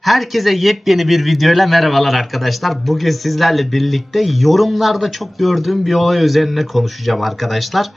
Herkese yepyeni bir videoyla merhabalar arkadaşlar. Bugün sizlerle birlikte yorumlarda çok gördüğüm bir olay üzerine konuşacağım arkadaşlar.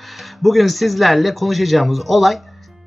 Bugün sizlerle konuşacağımız olay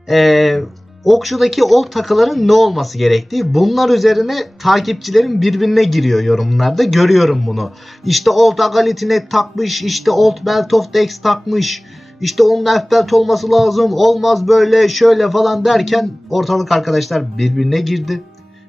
eee okçudaki old takıların ne olması gerektiği. Bunlar üzerine takipçilerin birbirine giriyor yorumlarda. Görüyorum bunu. İşte old agalitine takmış, işte old belt of dex takmış. İşte onun F belt olması lazım. Olmaz böyle şöyle falan derken ortalık arkadaşlar birbirine girdi.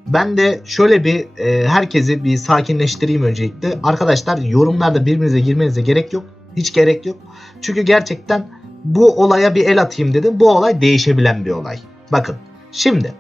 Ben de şöyle bir e, herkesi bir sakinleştireyim öncelikle. Arkadaşlar yorumlarda birbirinize girmenize gerek yok. Hiç gerek yok. Çünkü gerçekten bu olaya bir el atayım dedim. Bu olay değişebilen bir olay. Bakın şimdi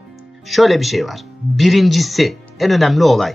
şöyle bir şey var. Birincisi en önemli olay.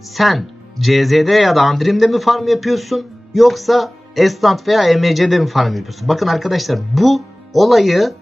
Sen CZ'de ya da Andrim'de mi farm yapıyorsun yoksa Eslant veya EMC'de mi farm yapıyorsun? Bakın arkadaşlar bu olayı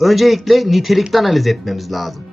öncelikle nitelikli analiz etmemiz lazım.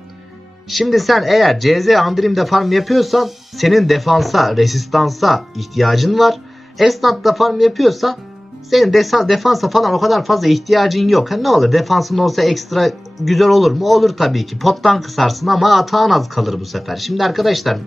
Şimdi sen eğer CZ Andrim'de farm yapıyorsan senin defansa, resistansa ihtiyacın var. Esnaf'ta farm yapıyorsa senin desa, defansa falan o kadar fazla ihtiyacın yok. Ha, ne olur defansın olsa ekstra güzel olur mu? Olur tabii ki. Pottan kısarsın ama atağın az kalır bu sefer. Şimdi arkadaşlar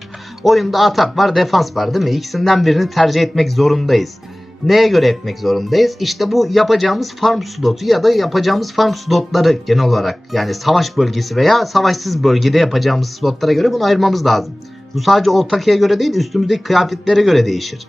oyunda atak var defans var değil mi? İkisinden birini tercih etmek zorundayız. Neye göre etmek zorundayız? İşte bu yapacağımız farm slotu ya da yapacağımız farm slotları genel olarak yani savaş bölgesi veya savaşsız bölgede yapacağımız slotlara göre bunu ayırmamız lazım. Bu sadece Oltaki'ye göre değil üstümüzdeki kıyafetlere göre değişir.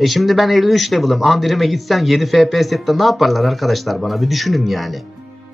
E şimdi ben 53 level'ım. Andrim'e gitsen 7 FP sette ne yaparlar arkadaşlar bana bir düşünün yani.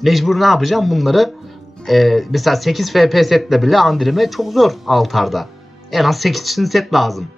Mecbur ne yapacağım bunları e, mesela 8 FP setle bile Andrim'e çok zor altarda. En az 8 set lazım.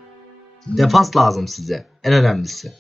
Defans lazım size. En önemlisi.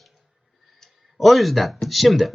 O yüzden şimdi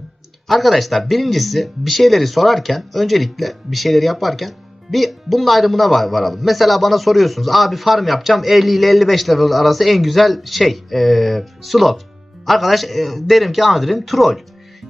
arkadaşlar birincisi bir şeyleri sorarken öncelikle bir şeyleri yaparken bir bunun ayrımına var, varalım. Mesela bana soruyorsunuz abi farm yapacağım 50 ile 55 level arası en güzel şey e, slot. Arkadaş e, derim ki Andrim troll.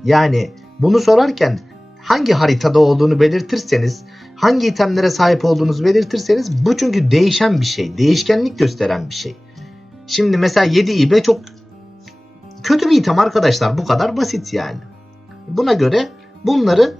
Yani bunu sorarken hangi haritada olduğunu belirtirseniz hangi itemlere sahip olduğunuzu belirtirseniz bu çünkü değişen bir şey. Değişkenlik gösteren bir şey. Şimdi mesela 7 ibe çok kötü bir item arkadaşlar. Bu kadar basit yani. Buna göre bunları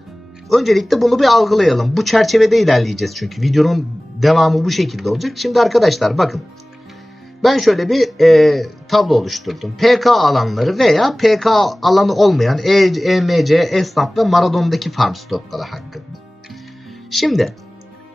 öncelikle bunu bir algılayalım. Bu çerçevede ilerleyeceğiz çünkü videonun devamı bu şekilde olacak. Şimdi arkadaşlar bakın. Ben şöyle bir e, tablo oluşturdum. PK alanları veya PK alanı olmayan E, EMC, Esnaf ve Maradon'daki farm stokları hakkında. Şimdi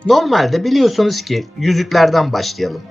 normalde biliyorsunuz ki yüzüklerden başlayalım.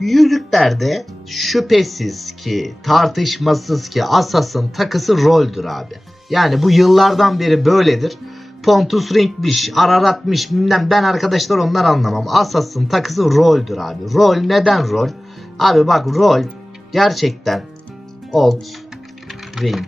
Yüzüklerde şüphesiz ki tartışmasız ki Asas'ın takısı roldür abi. Yani bu yıllardan beri böyledir. Pontus Ring'miş, Ararat'mış bilmem ben arkadaşlar onlar anlamam. Asas'ın takısı roldür abi. Rol neden rol? Abi bak rol gerçekten old ring.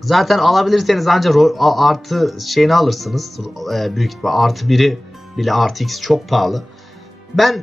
Zaten alabilirseniz ancak rol, artı şeyini alırsınız. E, büyük ihtimal artı biri bile artı x çok pahalı. Ben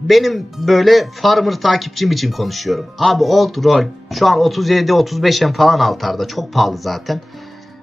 benim böyle farmer takipçim için konuşuyorum. Abi old roll şu an 37-35 falan altarda çok pahalı zaten.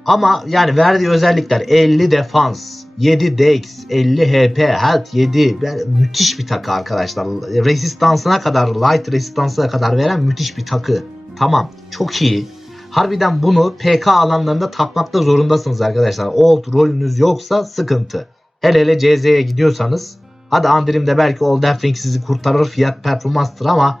Ama yani verdiği özellikler 50 defans, 7 dex, 50 HP, health 7. Yani müthiş bir takı arkadaşlar. Resistansına kadar, light resistansına kadar veren müthiş bir takı. Tamam çok iyi. Harbiden bunu PK alanlarında takmakta zorundasınız arkadaşlar. Old rolünüz yoksa sıkıntı. Hele hele CZ'ye gidiyorsanız Hadi Andrim'de belki Old Ring sizi kurtarır fiyat performanstır ama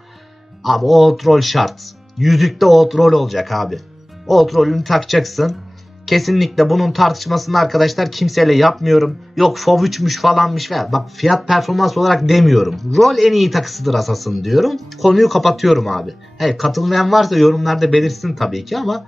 abi Old Roll şart. Yüzükte Old Roll olacak abi. Old Roll'ünü takacaksın. Kesinlikle bunun tartışmasını arkadaşlar kimseyle yapmıyorum. Yok FOV 3'müş falanmış veya bak fiyat performans olarak demiyorum. Rol en iyi takısıdır asasın diyorum. Konuyu kapatıyorum abi. Hey, katılmayan varsa yorumlarda belirsin tabii ki ama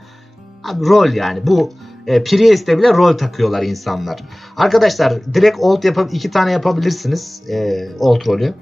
abi rol yani bu e, Priest'te bile rol takıyorlar insanlar. Arkadaşlar direkt old yapıp iki tane yapabilirsiniz e, old rolü.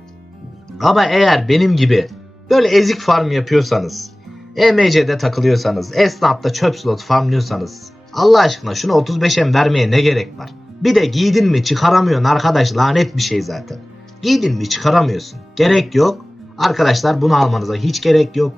Ama eğer benim gibi böyle ezik farm yapıyorsanız, EMC'de takılıyorsanız, Esnaf'ta çöp slot farmlıyorsanız Allah aşkına şuna 35M vermeye ne gerek var? Bir de giydin mi çıkaramıyorsun arkadaş lanet bir şey zaten. Giydin mi çıkaramıyorsun. Gerek yok. Arkadaşlar bunu almanıza hiç gerek yok.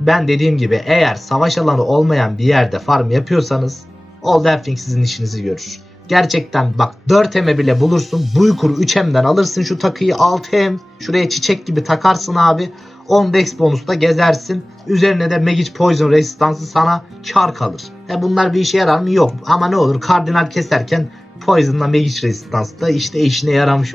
Ben dediğim gibi eğer savaş alanı olmayan bir yerde farm yapıyorsanız Old Elfling sizin işinizi görür. Gerçekten bak 4M'e bile bulursun. Buykur 3M'den alırsın şu takıyı 6M. Şuraya çiçek gibi takarsın abi. 10 dex bonusla gezersin. Üzerine de Magic Poison resistansı sana kar kalır. E bunlar bir işe yarar mı? Yok. Ama ne olur kardinal keserken Poison'la Magic resistansı da işte işine yaramış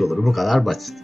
olur. Bu kadar basit.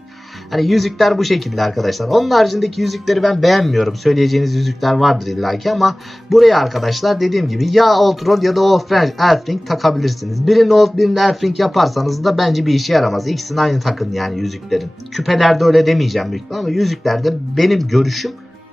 Hani yüzükler bu şekilde arkadaşlar. Onun haricindeki yüzükleri ben beğenmiyorum. Söyleyeceğiniz yüzükler vardır illaki ama buraya arkadaşlar dediğim gibi ya Old Road ya da Old French Elfring takabilirsiniz. Birini Old birini Elfring yaparsanız da bence bir işe yaramaz. İkisini aynı takın yani yüzüklerin. Küpelerde öyle demeyeceğim büyük ama yüzüklerde benim görüşüm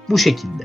bu şekilde.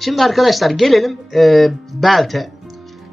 Şimdi arkadaşlar gelelim e, Belt'e.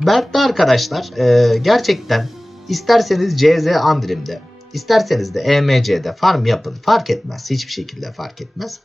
Belt'te arkadaşlar e, gerçekten isterseniz CZ Andrim'de isterseniz de EMC'de farm yapın fark etmez hiçbir şekilde fark etmez.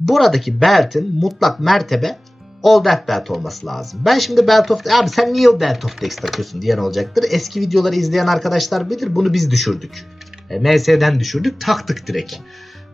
Buradaki Belt'in mutlak mertebe All That Belt olması lazım. Ben şimdi Belt of abi sen niye Belt of Dex takıyorsun diyen olacaktır. Eski videoları izleyen arkadaşlar bilir bunu biz düşürdük. E, MS'den düşürdük taktık direkt.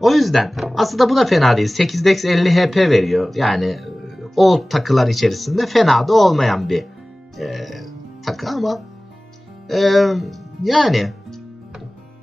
O yüzden aslında bu da fena değil. 8 Dex 50 HP veriyor. Yani e, old takılar içerisinde fena da olmayan bir e, takı ama e, yani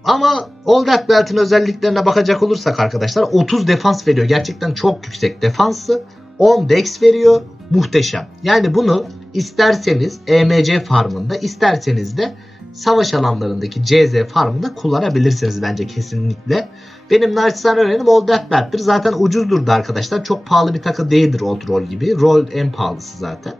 ama That Belt'in özelliklerine bakacak olursak arkadaşlar 30 defans veriyor. Gerçekten çok yüksek defansı. 10 dex veriyor. Muhteşem. Yani bunu isterseniz EMC farmında isterseniz de savaş alanlarındaki CZ farmında kullanabilirsiniz bence kesinlikle. Benim naçizane önerim Old Death Belt'tir. Zaten ucuzdur da arkadaşlar. Çok pahalı bir takı değildir Old Roll gibi. Roll en pahalısı zaten.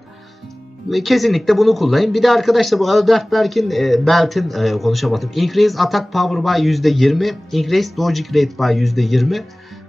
Ve kesinlikle bunu kullanın. Bir de arkadaşlar bu Death Belt'in e, Belt'in e, konuşamadım. Increase Attack Power by %20. Increase Dodge Rate by %20.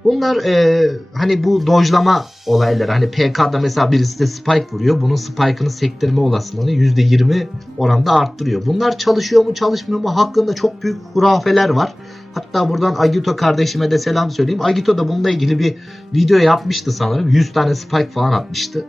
Bunlar e, hani bu dojlama olayları hani PK'da mesela birisi de spike vuruyor. Bunun spike'ını sektirme olasılığını %20 oranda arttırıyor. Bunlar çalışıyor mu çalışmıyor mu hakkında çok büyük hurafeler var. Hatta buradan Agito kardeşime de selam söyleyeyim. Agito da bununla ilgili bir video yapmıştı sanırım. 100 tane spike falan atmıştı.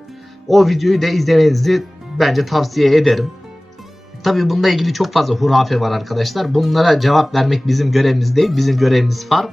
O videoyu da izlemenizi bence tavsiye ederim. Tabii bununla ilgili çok fazla hurafe var arkadaşlar. Bunlara cevap vermek bizim görevimiz değil. Bizim görevimiz farm.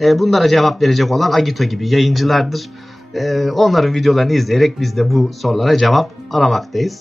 E, bunlara cevap verecek olan Agito gibi yayıncılardır. E, onların videolarını izleyerek biz de bu sorulara cevap aramaktayız.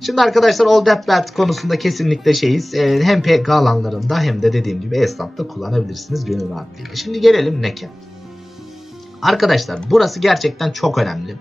Şimdi arkadaşlar All Belt konusunda kesinlikle şeyiz. E, hem PK alanlarında hem de dediğim gibi esnafta kullanabilirsiniz gönül rahatlığıyla. Şimdi gelelim Neck'e. Arkadaşlar burası gerçekten çok önemli.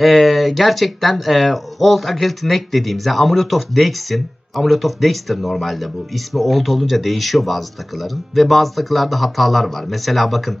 E, gerçekten e, Old Agility Neck dediğimiz yani Amulet of Dex'in Amulet of Dexter normalde bu. İsmi old olunca değişiyor bazı takıların. Ve bazı takılarda hatalar var. Mesela bakın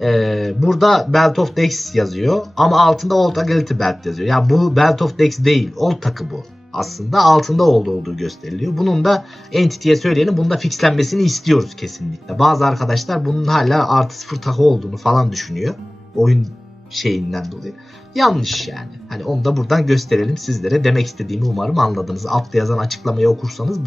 e, burada Belt of Dex yazıyor. Ama altında Old Agility Belt yazıyor. Ya yani bu Belt of Dex değil. Old takı bu. Aslında altında old olduğu gösteriliyor. Bunun da Entity'ye söyleyelim. Bunda fixlenmesini istiyoruz kesinlikle. Bazı arkadaşlar bunun hala artı sıfır takı olduğunu falan düşünüyor. Oyun şeyinden dolayı. Yanlış yani. Hani onu da buradan gösterelim sizlere. Demek istediğimi umarım anladınız. Altta yazan açıklamayı okursanız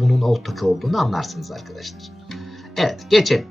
bunun old takı olduğunu anlarsınız arkadaşlar. Evet geçelim.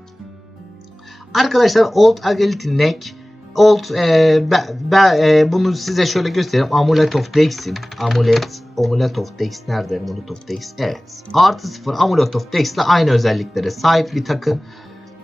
Arkadaşlar Old Agility Neck Old e, be, be, e, bunu size şöyle göstereyim. Amulet of Dex'in Amulet Amulet of Dex nerede? Amulet of Dex. Evet. Artı 0 Amulet of Dex ile aynı özelliklere sahip bir takım.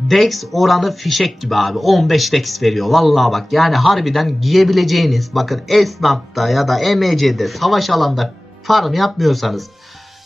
Dex oranı fişek gibi abi. 15 Dex veriyor. Vallahi bak yani harbiden giyebileceğiniz bakın Esnaf'ta ya da EMC'de savaş alanda farm yapmıyorsanız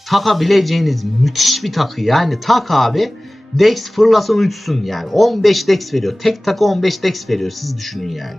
takabileceğiniz müthiş bir takı. Yani tak abi Dex fırlasın uçsun yani. 15 Dex veriyor. Tek takı 15 Dex veriyor. Siz düşünün yani.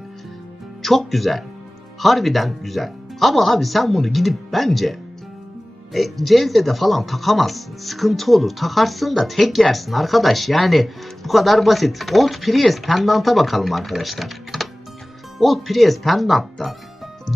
Çok güzel. Harbiden güzel. Ama abi sen bunu gidip bence e, CZ'de falan takamazsın. Sıkıntı olur. Takarsın da tek yersin arkadaş. Yani bu kadar basit. Old Prius Pendant'a bakalım arkadaşlar. Old Prius Pendant'ta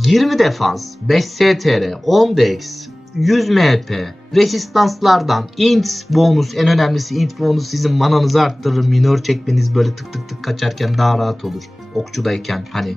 20 defans, 5 STR, 10 dex, 100 MP, resistanslardan int bonus en önemlisi int bonus sizin mananızı arttırır. Minör çekmeniz böyle tık tık tık kaçarken daha rahat olur. Okçudayken hani.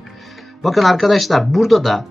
Bakın arkadaşlar burada da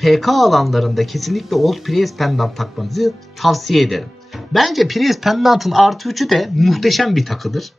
PK alanlarında kesinlikle Old Prius Pendant takmanızı tavsiye ederim. Bence Prius Pendant'ın artı 3'ü de muhteşem bir takıdır.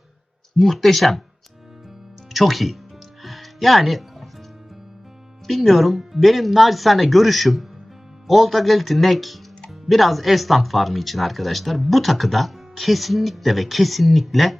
Muhteşem. Çok iyi. Yani bilmiyorum benim naçizane görüşüm Old Agility Neck biraz esnaf farmı için arkadaşlar. Bu takıda kesinlikle ve kesinlikle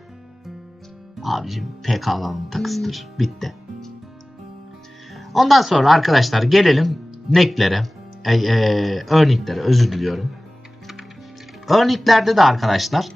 abicim PK alanının takısıdır. Bitti. Ondan sonra arkadaşlar gelelim necklere, e, e, örneklere özür diliyorum. Örneklerde de arkadaşlar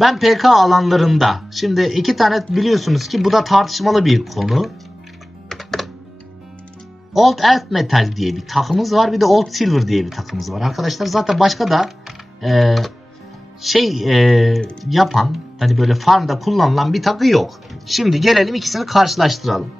ben PK alanlarında şimdi iki tane biliyorsunuz ki bu da tartışmalı bir konu. Old Earth Metal diye bir takımız var. Bir de Old Silver diye bir takımız var arkadaşlar. Zaten başka da e, şey e, yapan Hani böyle farmda kullanılan bir takı yok. Şimdi gelelim ikisini karşılaştıralım.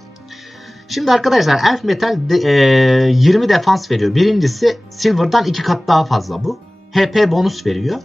Şimdi arkadaşlar Elf Metal de, e, 20 defans veriyor. Birincisi Silver'dan 2 kat daha fazla bu. HP bonus veriyor.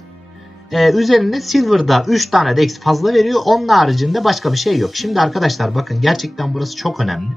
E, üzerine Silver'da 3 tane dex fazla veriyor. Onun haricinde başka bir şey yok. Şimdi arkadaşlar bakın gerçekten burası çok önemli.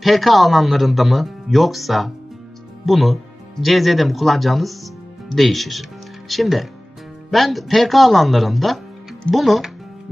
PK alanlarında mı yoksa bunu CZ'de mi kullanacağınız değişir. Şimdi ben PK alanlarında bunu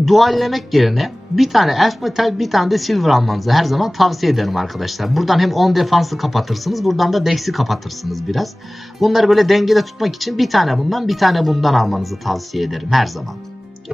duallemek yerine bir tane elf metal bir tane de silver almanızı her zaman tavsiye ederim arkadaşlar. Buradan hem 10 defansı kapatırsınız buradan da dex'i kapatırsınız biraz. Bunları böyle dengede tutmak için bir tane bundan bir tane bundan almanızı tavsiye ederim her zaman.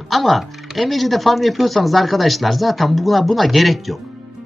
Ama MC'de farm yapıyorsanız arkadaşlar zaten buna, buna gerek yok.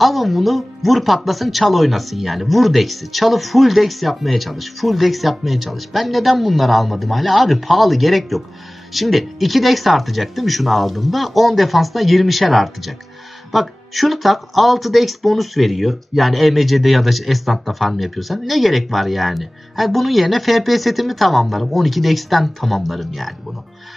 Alın bunu vur patlasın çal oynasın yani. Vur dex'i. Çalı full dex yapmaya çalış. Full dex yapmaya çalış. Ben neden bunları almadım hala? Abi pahalı gerek yok. Şimdi 2 dex artacak değil mi şunu aldığında? 10 defanstan 20'şer artacak. Bak şunu tak 6 dex bonus veriyor. Yani EMC'de ya da Estant'ta farm yapıyorsan ne gerek var yani? Hani bunun yerine FP setimi tamamlarım. 12 dex'ten tamamlarım yani bunu.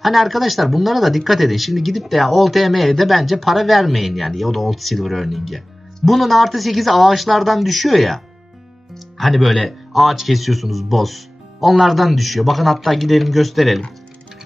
Hani arkadaşlar bunlara da dikkat edin. Şimdi gidip de ya Old EM'ye bence para vermeyin yani. Ya da Old Silver Earning'e. Bunun artı 8'i ağaçlardan düşüyor ya. Hani böyle ağaç kesiyorsunuz boss. Onlardan düşüyor. Bakın hatta gidelim gösterelim.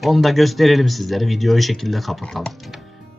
Onu da gösterelim sizlere. Videoyu şekilde kapatalım.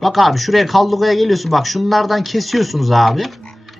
Bak abi şuraya Kalluga'ya geliyorsun. Bak şunlardan kesiyorsunuz abi.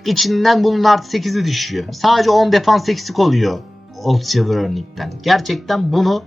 İçinden bunun artı 8'i düşüyor. Sadece 10 defans eksik oluyor. Old Silver Earning'den. Gerçekten bunu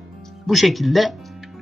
bu şekilde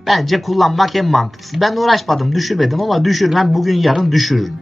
bence kullanmak en mantıklısı. Ben uğraşmadım düşürmedim ama düşürmem bugün yarın düşürürüm.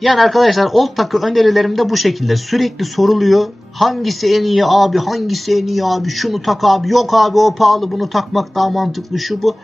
Yani arkadaşlar old takı önerilerim de bu şekilde. Sürekli soruluyor. Hangisi en iyi abi? Hangisi en iyi abi? Şunu tak abi. Yok abi o pahalı. Bunu takmak daha mantıklı. Şu bu.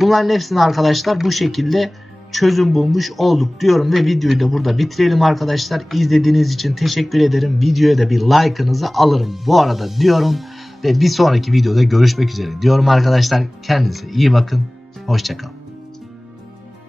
Bunların hepsini arkadaşlar bu şekilde çözüm bulmuş olduk diyorum ve videoyu da burada bitirelim arkadaşlar. İzlediğiniz için teşekkür ederim. Videoya da bir like'ınızı alırım bu arada diyorum. Ve bir sonraki videoda görüşmek üzere diyorum arkadaşlar. Kendinize iyi bakın. Hoşçakalın.